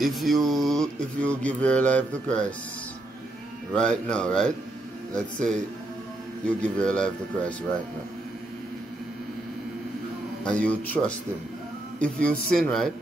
if you if you give your life to Christ right now, right? Let's say you give your life to Christ right now. And you trust him. If you sin, right?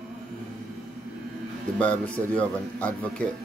The Bible said you have an advocate.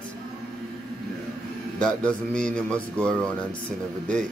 That doesn't mean you must go around and sin every day.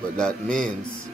But that means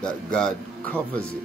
that God covers it.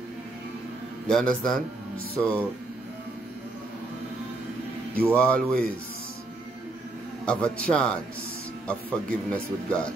You understand? So you always have a chance of forgiveness with God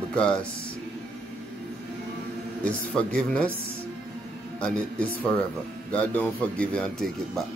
because it's forgiveness and it is forever. God don't forgive you and take it back.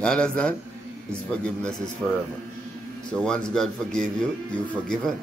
You understand? His forgiveness is forever. So once God forgave you, you're forgiven.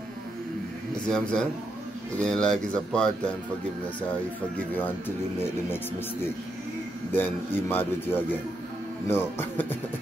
You see what I'm saying? It ain't like it's a part-time forgiveness or he forgive you until you make the next mistake. Then he mad with you again. No.